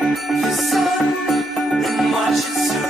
the sun and watch it soon.